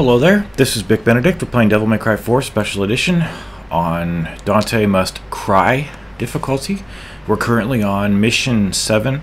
Hello there, this is Bick Benedict. We're playing Devil May Cry 4 Special Edition on Dante Must Cry difficulty. We're currently on mission 7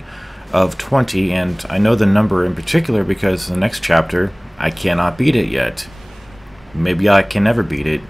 of 20, and I know the number in particular because the next chapter, I cannot beat it yet. Maybe I can never beat it,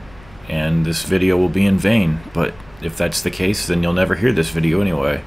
and this video will be in vain, but if that's the case, then you'll never hear this video anyway.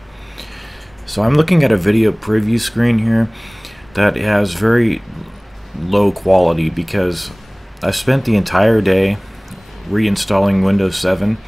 So I'm looking at a video preview screen here that has very low quality because I spent the entire day reinstalling Windows 7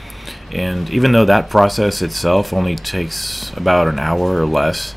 and even though that process itself only takes about an hour or less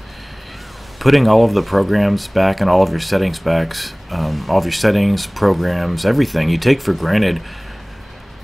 putting all of the programs back and all of your settings back um, all of your settings programs everything you take for granted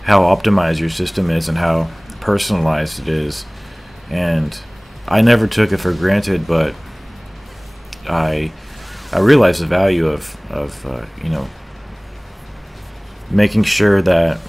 how optimized your system is and how personalized it is. And I never took it for granted but I I realize the value of of uh, you know making sure that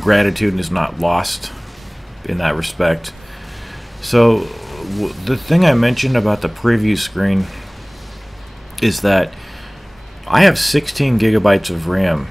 gratitude is not lost in that respect. So the thing I mentioned about the preview screen is that I have 16 gigabytes of RAM.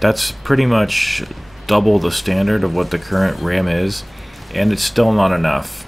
That's pretty much double the standard of what the current RAM is, and it's still not enough.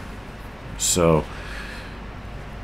So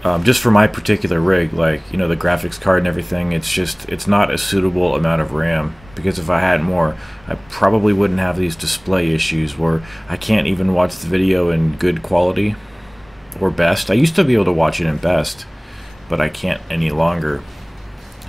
um, just for my particular rig, like you know the graphics card and everything, it's just it's not a suitable amount of RAM because if I had more, I probably wouldn't have these display issues where I can't even watch the video in good quality or best. I used to be able to watch it in best, but I can't any longer.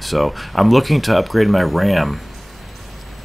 So I'm looking to upgrade my RAM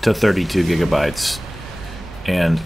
to 32 gigabytes, and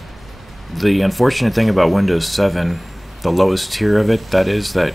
the unfortunate thing about Windows 7, the lowest tier of it, that is that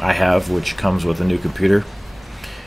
I have, which comes with a new computer.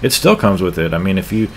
It still comes with it. I mean, if you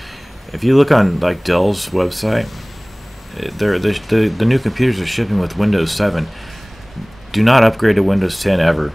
if you look on like Dell's website, eh, the, the the new computers are shipping with Windows 7. Do not upgrade to Windows 10 ever.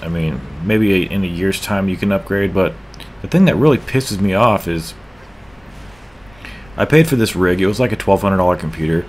I mean, maybe in a year's time you can upgrade, but the thing that really pisses me off is I paid for this rig. It was like a $1,200 computer,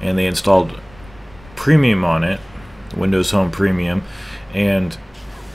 and they installed Premium on it, Windows Home Premium, and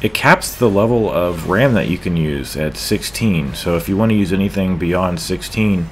it caps the level of RAM that you can use at 16. So if you want to use anything beyond 16,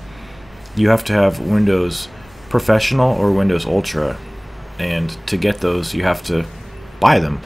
you have to have Windows Professional or Windows Ultra. And to get those, you have to buy them.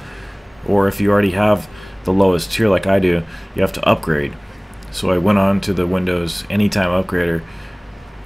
Or if you already have the lowest tier like I do, you have to upgrade. So I went on to the Windows Anytime Upgrader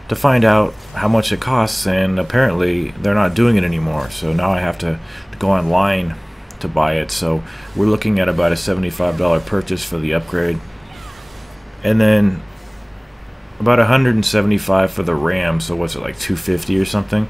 to find out how much it costs, and apparently they're not doing it anymore. So now I have to go online to buy it. So we're looking at about a $75 purchase for the upgrade. And then about 175 for the RAM. So what's it like 250 or something?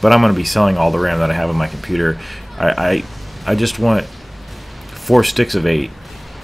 But I'm going to be selling all the RAM that I have on my computer. I, I, I just want four sticks of eight,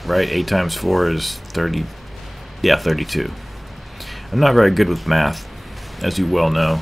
right? Eight times four is 30. Yeah, 32. I'm not very good with math, as you well know.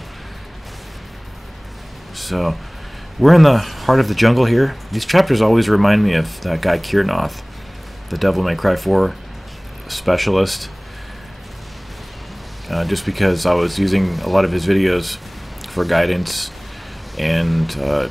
So we're in the heart of the jungle here. These chapters always remind me of that guy Kiernoth, the Devil May Cry 4 specialist. Uh, just because I was using a lot of his videos for guidance and uh,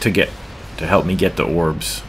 to get to help me get the orbs,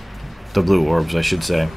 the blue orbs, I should say.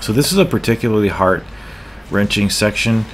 So this is a particularly heart-wrenching section,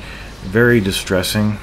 very distressing.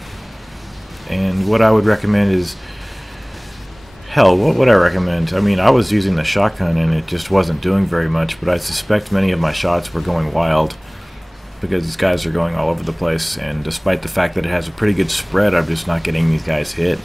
And what I would recommend is Hell, what would I recommend? I mean, I was using the shotgun and it just wasn't doing very much, but I suspect many of my shots were going wild because these guys are going all over the place, and despite the fact that it has a pretty good spread, I'm just not getting these guys hit.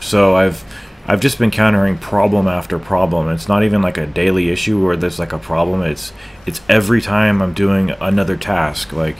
So I've I've just been countering problem after problem. It's not even like a daily issue where there's like a problem. It's it's every time I'm doing another task, like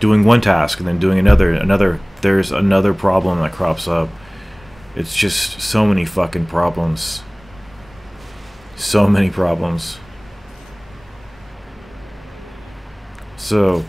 doing one task and then doing another another there's another problem that crops up. It's just so many fucking problems. So many problems. So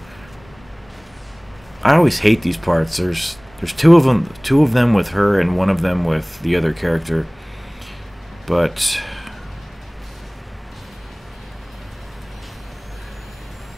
I always hate these parts. There's there's two of them two of them with her and one of them with the other character. But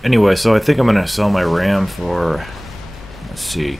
Anyway, so I think I'm going to sell my RAM for, let's see,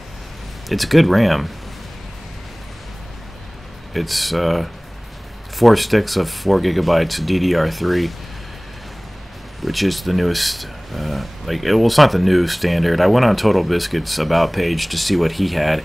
it's a good RAM. It's uh, four sticks of 4 gigabytes DDR3, which is the newest Uh, like it, well, it's not the new standard. I went on TotalBiscuit's about page to see what he had,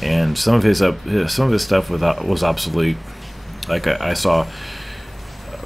and some of his up some of his stuff was was obsolete. Like I, I saw,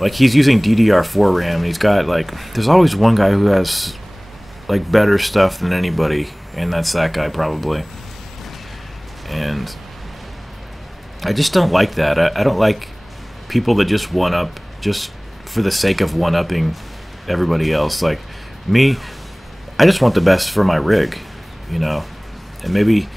like he's using DDR4 RAM. And he's got like there's always one guy who has like better stuff than anybody, and that's that guy probably. And I just don't like that. I, I don't like people that just one up just for the sake of one upping everybody else. Like me, I just want the best for my rig, you know. And maybe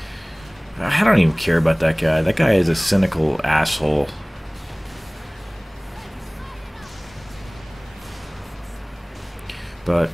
I don't even care about that guy. That guy is a cynical asshole. But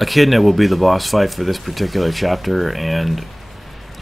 Echidna will be the boss fight for this particular chapter, and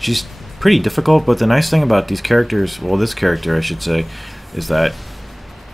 she's pretty difficult. But the nice thing about these characters, well, this character, I should say, is that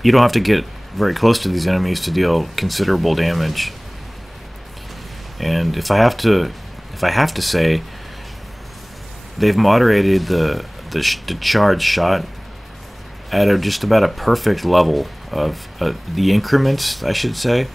you don't have to get very close to these enemies to deal considerable damage. And if I have to, if I have to say, they've moderated the the, the charge shot at a, just about a perfect level of uh, the increments, I should say,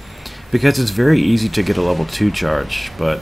because it's very easy to get a level two charge, but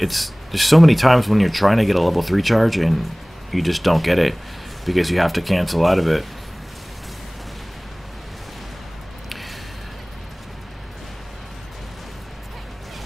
it's there's so many times when you're trying to get a level three charge and you just don't get it because you have to cancel out of it.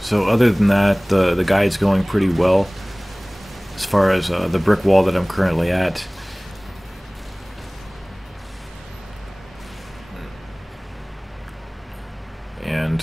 So other than that, the, the guide's going pretty well as far as uh, the brick wall that I'm currently at.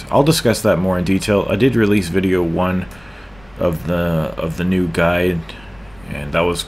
I'll discuss that more in detail. I did release video one of the of the new guide, and that was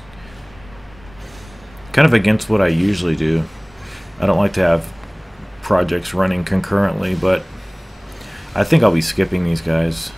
kind of against what I usually do. I don't like to have projects running concurrently, but I think I'll be skipping these guys.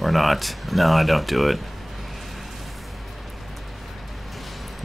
Or not. No, I don't do it.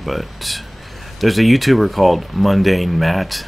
But there's a YouTuber called Mundane Matt,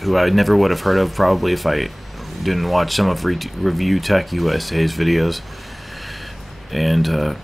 who I never would have heard of probably if I didn't watch some of Re Review Tech USA's videos. And uh,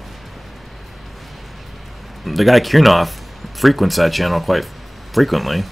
the guy Kirnoth frequents that channel quite frequently.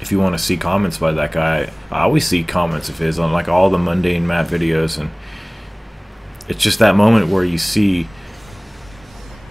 If you want to see comments by that guy, I always see comments of his on like all the Mundane Matt videos and it's just that moment where you see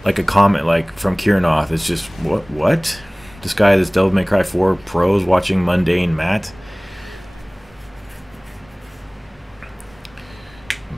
like a comment like from Kirnoth. It's just what what this guy, this Devil May Cry 4 pros watching mundane Matt.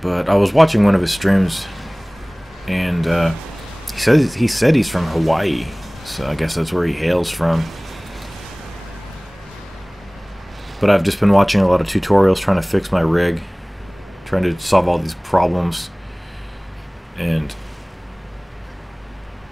But I was watching one of his streams, and uh, he says he said he's from Hawaii, so I guess that's where he hails from. But I've just been watching a lot of tutorials trying to fix my rig trying to solve all these problems and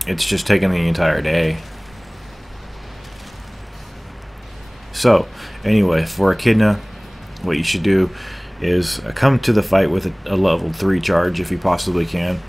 it's just taken the entire day so anyway for Echidna what you should do is come to the fight with a, a, level 3 charge if you possibly can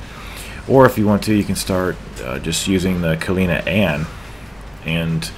or if you want to you can start uh, just using the Kalina Ann and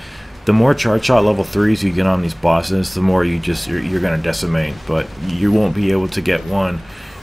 the more charge shot level 3s you get on these bosses, the more you just you're, you're going to decimate, but you won't be able to get one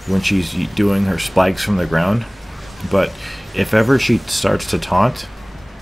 when she's doing her spikes from the ground. But if ever she starts to taunt,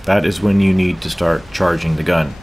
that is when you need to start charging the gun.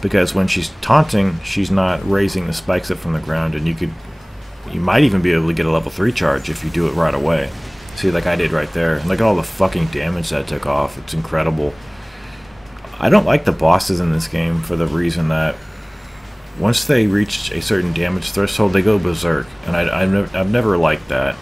Because when she's taunting, she's not raising the spikes up from the ground, and you could, you might even be able to get a level 3 charge if you do it right away. See, like I did right there. Look at all the fucking damage that took off. It's incredible. I don't like the bosses in this game for the reason that once they reach a certain damage threshold, they go berserk, and I, I've, never, I've never liked that.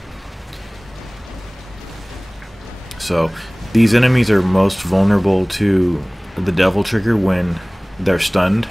So these enemies are most vulnerable to the devil trigger when they're stunned.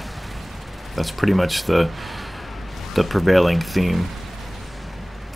That's pretty much the the prevailing theme.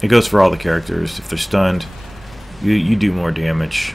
It goes for all the characters. If they're stunned, you you do more damage.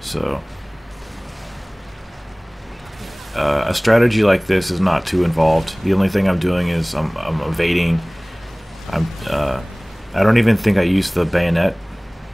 So uh, a strategy like this is not too involved. The only thing I'm doing is I'm, I'm evading. I'm uh, I don't even think I used the bayonet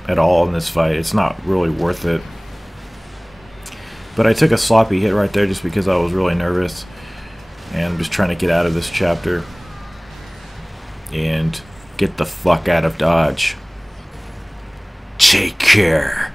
at all in this fight. It's not really worth it. But I took a sloppy hit right there just because I was really nervous. And just trying to get out of this chapter. And get the fuck out of Dodge. Take care.